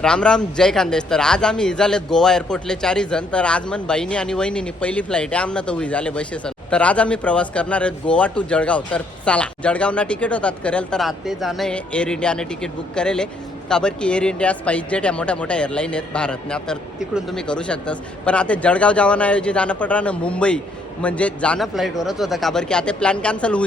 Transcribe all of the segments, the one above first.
राम राम जय खानदेश. तर आज आम्ही इजालेत गोवा एअरपोर्टले चारही जण. तर आज मन बहिणी आणि वहिनीनी पहिली फ्लाईट आहे. आमना तर इजाले बसे सर तर आज आम्ही प्रवास करणार आहेत गोवा टू जळगाव. तर चला जळगावना तिकीट होतात करेल. तर आज ते जाणं आहे. एअर इंडियाने तिकीट बुक करेल. आहे. का की एअर इंडिया स्पाइस जेट या मोठ्या मोठ्या एअरलाईन आहेत भारतना. तर तिकडून तुम्ही करू शकतास. पण आता जळगाव जावानाऐवजी जाणं पडणार ना मुंबई. म्हणजे जाणं फ्लाईटवरच होतं. का बरं की आता प्लॅन कॅन्सल होऊ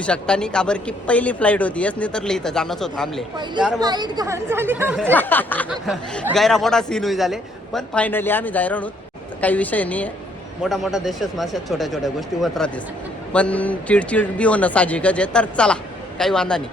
शकता नाही का बरं की पहिली फ्लाईट होती. येस नाही तर लिहितं जाणंच होतं थांबले. गैरा मोठा सीन होई झाले पण फायनली आम्ही जाय राहू काही विषय नाही आहे मोठा मोठा देशच माशात छोट्या छोट्या गोष्टी होत राहतेस पण चिडचिड बी होणं साहजिकच आहे. तर चला काही वांधा नाही.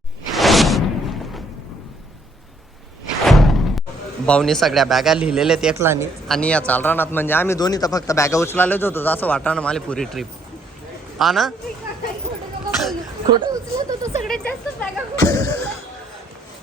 भाऊनी सगळ्या बॅगा लिहिलेल्या आहेत एकला नाही आणि या चाल राहणार म्हणजे आम्ही दोन्ही तर फक्त बॅगा उचलालेच होतो. असं वाटणार मला पुरी ट्रिप हा ना?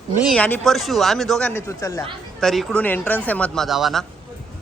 मी आणि परशू आम्ही दोघांनीच उचलल्या. तर इकडून एंट्रन्स आहे मत जावा ना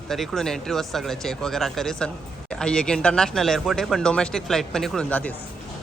तर इकडून एंट्री वर सगळं चेक वगैरे करेसन. हा एक इंटरनॅशनल एअरपोर्ट आहे पण डोमेस्टिक फ्लाईट पण इकडून जातेस.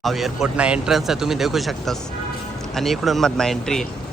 हा एअरपोर्टना एंट्रन्स आहे तुम्ही देखू शकतास. आणि इकडून मत एंट्री आहे.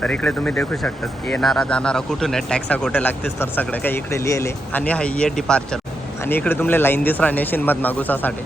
तर इकडे तुम्ही देखू शकतास की येणारा जाणारा कुठून आहे टॅक्सा कुठे लागतेस तर सगळं काही इकडे लिहिले. आणि हा ये डिपार्चर आणि इकडे तुमले लाईन दिसरा नेशन मध मागुसासाठी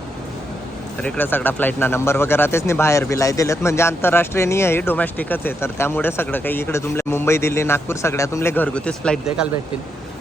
तर इकडे सगळा फ्लाईटना नंबर वगैरे तेच नाही बाहेर बी लाई दिलेत. म्हणजे आंतरराष्ट्रीय नाही आहे डोमेस्टिकच आहे. तर त्यामुळे सगळं काही इकडे तुमले मुंबई दिल्ली नागपूर सगळ्या तुमले घरगुतीच फ्लाईट देखाल भेटतील.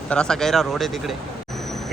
तर असा गैरा रोड आहे तिकडे.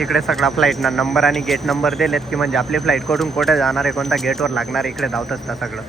इकडे सगळा फ्लाईटना नंबर आणि गेट नंबर दिलेत की म्हणजे आपली फ्लाईटकडून कुठे जाणार आहे कोणत्या गेटवर लागणार आहे, इकडे धावत असतं सगळं.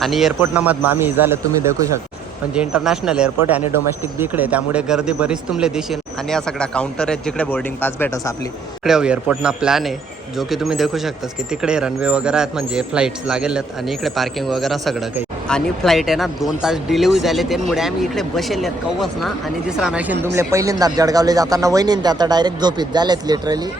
आणि एअरपोर्टना मध मामी झालं तुम्ही देखू शकता. म्हणजे इंटरनॅशनल एअरपोर्ट आहे आणि डोमेस्टिक बी इकडे त्यामुळे गर्दी बरीच तुमले दिसेल आणि या सगळ्या काउंटर आहेत जिकडे बोर्डिंग पास भेटस आपली. इकडे एअरपोर्टना प्लॅन आहे. जो की तुम्ही देखू शकतास की तिकडे रनवे वगैरे आहेत म्हणजे फ्लाईट्स लागेल आहेत आणि इकडे पार्किंग वगैरे सगळं काही. आणि फ्लाईट आहे ना दोन तास डिलिव्हरी झाले त्यामुळे आम्ही इकडे बसेल आहेत कवच ना. आणि दुसरा मॅशीन तुमले पहिल्यांदा जळगावले जाताना वहिनीन ते आता डायरेक्ट झोपीत झालेत लिटरली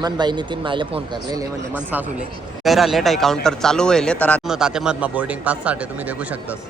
मन बाईनी तीन मायले फोन करलेले म्हणजे मन सासूले. कैरा लेट आहे काउंटर चालू होईल तर आता ताते मधमा बोर्डिंग पाससाठी तुम्ही देखू शकतास.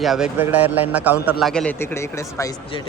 या वेगवेगळ्या एअरलाईनना काउंटर लागेल तिकडे इकडे स्पाइस जेट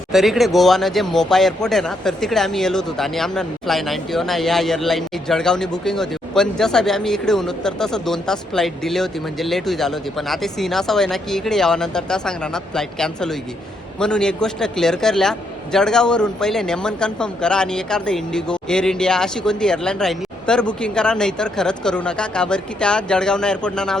तर इकडे गोवानं जे मोपा एअरपोर्ट आहे ना तर तिकडे आम्ही गेलो होतो. आणि आमना फ्लाय नाईन्टी वन या एअरलाईननी जळगावनी बुकिंग होती. पण जसा बी आम्ही इकडे होतो तर तसं दोन तास फ्लाईट डिले होती. म्हणजे लेट होई झाली होती. पण आता सीन असा होय ना की इकडे यावानंतर त्या सांगणार ना फ्लाईट कॅन्सल होईल म्हणून एक गोष्ट क्लिअर करल्या जळगाववरून पहिले नेमन कन्फर्म करा आणि एखादं इंडिगो एअर इंडिया अशी कोणती एअरलाईन राहिली तर बुकिंग करा नाही तर खरंच करू नका. का बरं की त्या जळगावना एअरपोर्टना नाव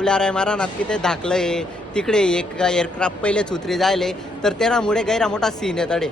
लिहा मारा ना की ते धाकलं आहे. तिकडे एक एअरक्राफ्ट पहिलेच उतरी जायले. तर त्यामुळे गैरा मोठा सीन आहे तडे.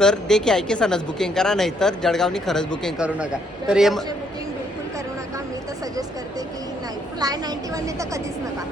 तर देखी ऐके सणच बुकिंग करा नाही तर जळगावनी खरंच बुकिंग करू नका. तर एम असे बुकिंग बिलकुल करू नका. मी तर सजेस्ट करते की नाही. फ्लाय नाईन्टी वन तर कधीच नका.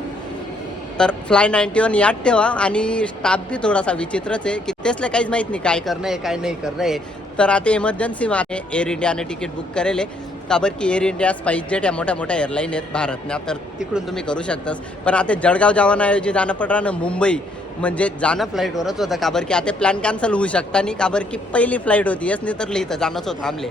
तर फ्लाय नाईन्टी वन याद ठेवा आणि स्टाफ बी थोडासा विचित्रच आहे. की तेसला काहीच माहीत नाही काय करणं आहे काय नाही करणं आहे. तर आता इमर्जन्सी मध्ये एअर इंडियाने तिकीट बुक करेल. आहे. का बरं की एअर इंडिया स्पाइस जेट या मोठ्या मोठ्या एअरलाईन आहेत भारतच्या तर तिकडून तुम्ही करू शकतास. पण आता जळगाव जावानाऐवजी जाणं पडणार ना मुंबई. म्हणजे जाणं फ्लाईटवरच होतं का बरं की आता प्लॅन कॅन्सल होऊ शकता नाही का बरं की पहिली फ्लाईट होती. येस नाही तर लिहितं जाणंच होतं थांबले.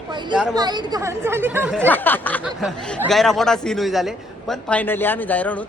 गैरा मोठा सीन होई झाले पण फायनली आम्ही जाय राहू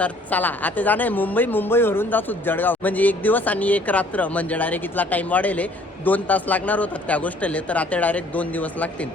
तर चला आता जाणं आहे. मुंबई मुंबईवरून जातो जळगाव. म्हणजे एक दिवस आणि एक रात्र. म्हणजे डायरेक्ट इथला टाइम वाढेल. दोन तास लागणार होतात त्या गोष्टीला. तर आता डायरेक्ट दोन दिवस लागतील.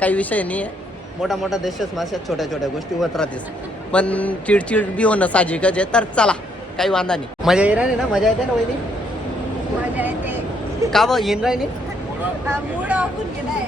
काही विषय नाही आहे. मोठा मोठा देशच माशात छोट्या छोट्या गोष्टी होत राहतेस. पण चिडचिड बी होणं साहजिकच आहे. तर चला काही वांधा नाही. मजा येईल नाही ना? मजा येते ना वहिनी? का बघ येईन राहिली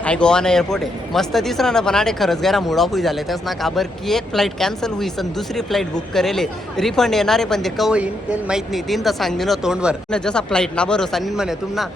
आणि गोवाना एअरपोर्ट आहे. मस्त दिसणार ना पण आडे खरंच गैरा मूड ऑफ होई झाले. त्याच ना का बरं की एक फ्लाईट कॅन्सल होईस आणि दुसरी फ्लाईट बुक करेल रिफंड येणार आहे पण ते कव येईन ते माहीत नाही. तीन तर सांग ना तोंडवर. न जसा फ्लाईट ना भरोसा नाही म्हणे तुमना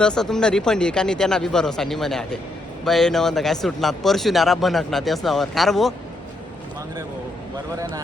तसं तुमना रिफंड ये का नाही त्यांना बी भरोसा नाही म्हणे आते बाई न म्हणता काय सुटणार? परशुनारा भनकणार तेच नावर कार भो मग रे भाऊ. बरोबर आहे ना?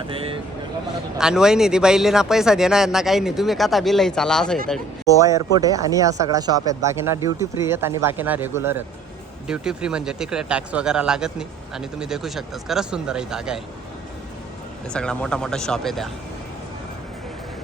आता आणि वहिनी ती बाईले ना पैसा देणार ना काही नाही. तुम्ही कथा बिलही चाला असं आहे तरी. गोवा एअरपोर्ट आहे आणि या सगळ्या शॉप आहेत. बाकीना ड्युटी फ्री आहेत आणि बाकीना रेग्युलर आहेत. ड्युटी फ्री म्हणजे तिकडे टॅक्स वगैरे लागत नाही. आणि तुम्ही देखू शकतास खरंच सुंदर आहे जागा आहे. हे सगळा मोठा मोठा शॉप आहे त्या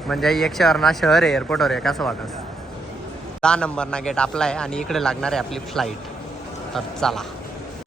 म्हणजे एक शहर ना शहर आहे एअरपोर्टवर आहे. कसं वाटत दहा नंबर ना गेट आपला आहे आणि इकडे लागणार आहे आपली फ्लाईट तर चला.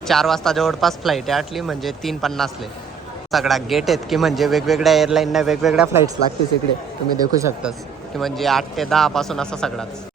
चार वाजता जवळपास फ्लाईट आहे आटली म्हणजे तीन पन्नासले. सगळा गेट आहेत की म्हणजे वेगवेगळ्या एअरलाईनना वेगवेगळ्या फ्लाईट्स लागतील इकडे तुम्ही देखू शकतास. की म्हणजे आठ ते दहा पासून असं सगळाच.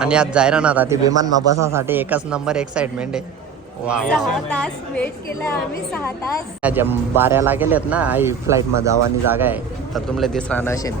आणि आज जायरा ना ती विमान बसासाठी एकच नंबर एक्साइटमेंट आहे. वा सहा तास वेट केला आम्ही सहा तास. ज्या बाऱ्याला गेलेत ना आई फ्लाईटमध्ये जावानी जागा आहे. तर तुमले दिसणार नसेल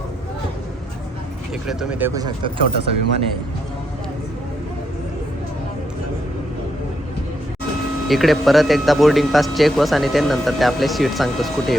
इकडे तुम्ही देखू शकता छोटासा विमान आहे. इकडे परत एकदा बोर्डिंग पास चेक होस आणि त्यानंतर ते आपले सीट सांगतोस कुठे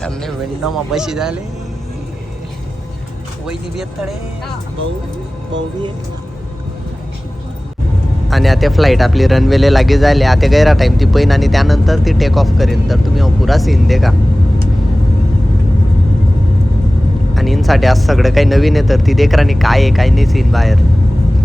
त्यांनी विंडो बशी झाले वैदी बी येत भाऊ भाऊ बी आहे आणि आता फ्लाईट आपली रनवेले लागे जायले. आता गैरा टाइम ती पैन आणि त्यानंतर ती टेक ऑफ करेन. तर तुम्ही हो पुरा सीन दे का आणि इनसाठी आज सगळं काही नवीन आहे तर ती देखरानी काय आहे काय नाही सीन बाहेर.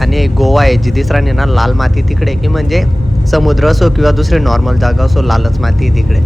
आणि गोवा आहे जी दिसराने ना लाल माती तिकडे की म्हणजे समुद्र असो किंवा दुसरी नॉर्मल जागा असो लालच माती तिकडे.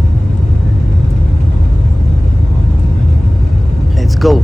लेट्स गो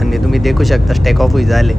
आणि तुम्ही देखू शकता टेक ऑफ झाले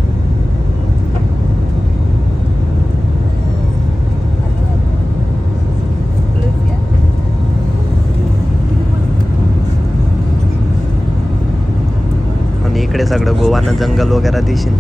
आणि इकडे सगळं गोवानं जंगल वगैरे दिसेन.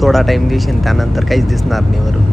थोडा टाइम दिसेन त्यानंतर काहीच दिसणार नाही वरून.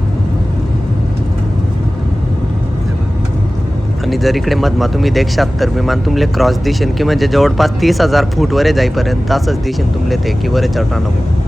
आणि जर इकडे मधमा तुम्ही देखशात तर विमान तुमले क्रॉस दिशेन की म्हणजे जवळपास तीस हजार फूट वरे जाईपर्यंत असंच दिशेन तुमले ते की वरे चढणार नको.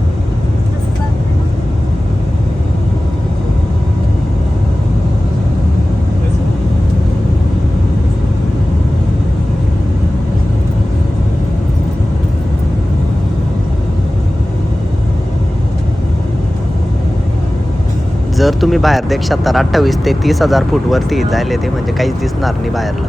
जर तुम्ही बाहेर देखशात तर अठ्ठावीस ते तीस हजार फूटवरती जायले ते म्हणजे काहीच दिसणार नाही बाहेरला.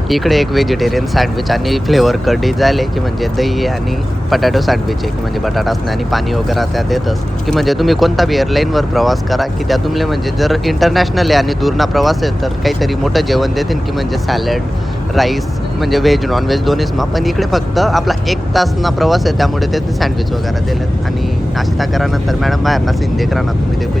इकडे एक व्हेजिटेरियन सँडविच आणि फ्लेवर कढी जायले की म्हणजे दही आणि बटाटो सँडविच आहे की म्हणजे बटाटा असणे आणि पाणी वगैरे त्या देतच. की म्हणजे तुम्ही कोणता बी एअरलाईनवर प्रवास करा की त्या तुमले म्हणजे जर इंटरनॅशनल आहे आणि दूरना प्रवास आहे तर काहीतरी मोठं जेवण देतील की म्हणजे सॅलड राईस म्हणजे व्हेज नॉनव्हेज दोन्हीच मग. पण इकडे फक्त आपला एक तासना प्रवास आहे त्यामुळे ते सँडविच वगैरे दिलेत. आणि नाश्ता करानंतर मॅडम बाहेर ना सीन देखरा ना तुम्ही देखू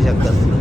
शकता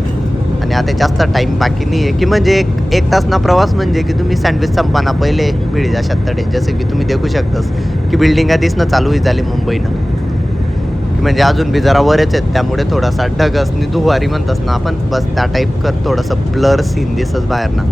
आणि आता जास्त टाईम बाकी नाही आहे की म्हणजे एक एक तासना प्रवास म्हणजे की तुम्ही सँडविच संपाना पहिले मिळी जाशात तडे जसे की तुम्ही देखू शकतास की बिल्डिंगा दिसणं चालूही झाली मुंबईनं. की म्हणजे अजून बी जरा वरच आहेत त्यामुळे थोडासा ढगस नि धुवारी म्हणतास ना आपण बस त्या टाईप कर थोडंसं ब्लर सीन दिसत बाहेर ना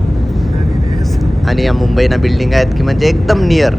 आणि या मुंबईना बिल्डिंग आहेत की म्हणजे एकदम नियर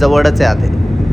जवळच आहे आते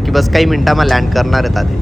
की बस काही मिनटामा लँड करणार आहेत आते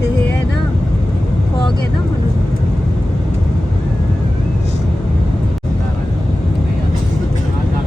ते हे आहे ना फॉग आहे ना म्हणून.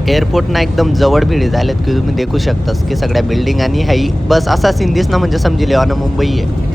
एअरपोर्टना एकदम जवळ भिडी झालेत की तुम्ही देखू शकतास की सगळ्या बिल्डिंग आणि हाई. बस असा सीन दिसणं म्हणजे समजिले अन मुंबई आहे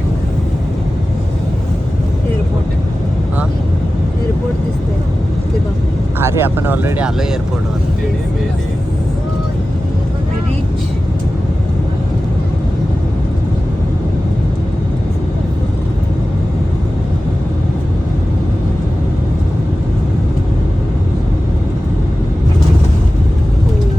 एअरपोर्ट हां एअरपोर्ट अरे आपण ऑलरेडी आलो एअरपोर्टवर.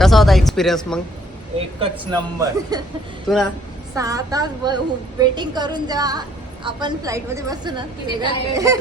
कसा होता एक्सपिरियन्स मग? एकच नंबर. तू ना सहा तास वेटिंग करून जेव्हा आपण फ्लाईटमध्ये बसतो ना वेगळं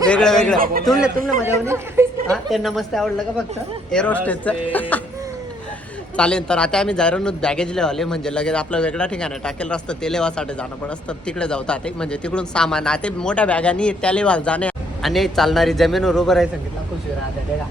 वेगळं. वेगळं तुमले तुमले मजा हा त्यांना मस्त आवडलं का फक्त? एअर होस्टेसचं चालेल तर आता आम्ही जायरून बॅगेज लेवाले म्हणजे लगेच आपलं वेगळ्या ठिकाणी टाकेल रस्ता ते लेवासाठी जाणं पडस तर तिकडे जाऊ ताते म्हणजे तिकडून सामान आता मोठ्या बॅगानी त्या लेवाल जाणे. आणि चालणारी जमीनवर उभं राहायचं सांगितलं खुशी राहते ते का?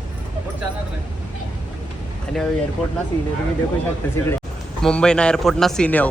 आणि एअरपोर्टला सीन तुम्ही देखू शकता तिकडे. मुंबईना एअरपोर्टना सीन येऊ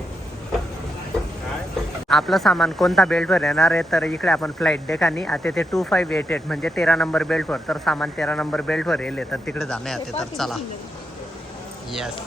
आपलं सामान कोणता बेल्टवर येणार आहे तर इकडे आपण फ्लाईट देखानी आता ते टू फाईव्ह एट एट म्हणजे तेरा नंबर बेल्टवर तर सामान तेरा नंबर बेल्टवर येले तर तिकडे जाणं आहे तर चला. येस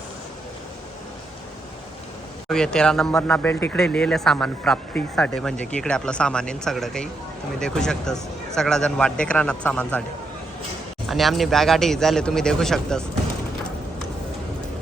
तेरा नंबर ना बेल्ट इकडे लिहिले सामान प्राप्तीसाठी म्हणजे की इकडे आपलं सामान आहे सगळं काही. तुम्ही देखू शकतास. सगळा जण वाट राहणार सामानसाठी. आणि आमनी बॅग आठी झाले तुम्ही देखू शकतास.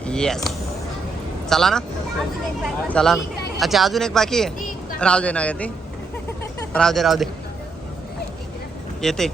येस चला ना. चला ना. अच्छा अजून एक बाकी आहे? राहू दे ना ती. राहू दे राहू दे. येते.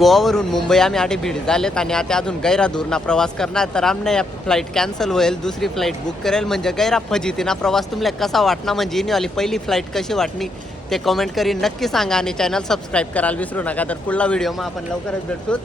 गोवावरून मुंबई आम्ही आधी भीड झालेत आणि आता अजून गैरा दूरना प्रवास करणार. तर आमने या फ्लाईट कॅन्सल होईल दुसरी फ्लाईट बुक करेल. म्हणजे गैरा फजितीना प्रवास तुम्हाला कसा वाटणार? म्हणजे इनीवाली पहिली फ्लाईट कशी वाटणी ते कमेंट करीन. नक्की सांगा आणि चॅनल सबस्क्राईब करायला विसरू नका. तर पुढला व्हिडिओ मग आपण लवकरच भेटतो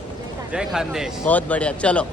जय खानदेश. बहुत बढिया. चलो.